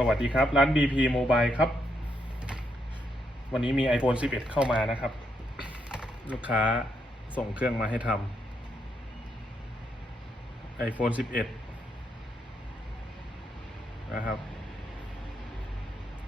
สวัสดีครับ ร้าน BP Mobile ครับ วันนี้มี iPhone 11 เข้ามานะครับ ลูกค้าส่งเครื่องมาให้ทำ iPhone 11 นะครับ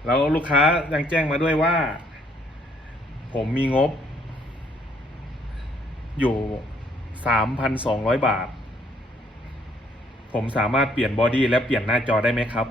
แล้วลูกค้ายังแจ้งมาด้วยว่า ผมมีงบ อยู่ 3,200 บาท ผมสามารถเปลี่ยนบอดี้และเปลี่ยนหน้าจอได้ไหมครับ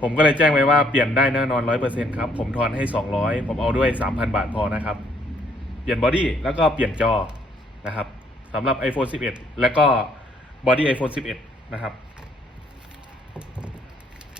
ผมก็เลยแจ้งไว้ว่าเปลี่ยนได้แน่นอนร้อยเปอร์เซ็นครับ ผมทอนให้สองร้อยผมเอาด้วยสามพันบาทพอนะครับ เปลี่ยนบอดี้แล้วก็เปลี่ยนจอนะครับสำหรับ iPhone 11 แล้วก็บอดี้ iPhone 11 นะครับ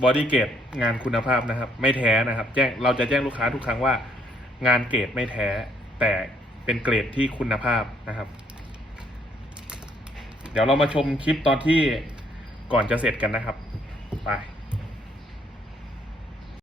บอดี้เกรดงานคุณภาพนะครับ ไม่แท้นะครับ แจ้งเราจะแจ้งลูกค้าทุกครั้งว่า งานเกรดไม่แท้ แต่เป็นเกรดที่คุณภาพนะครับ เดี๋ยวเรามาชมคลิปตอนที่ก่อนจะเสร็จกันนะครับ ไป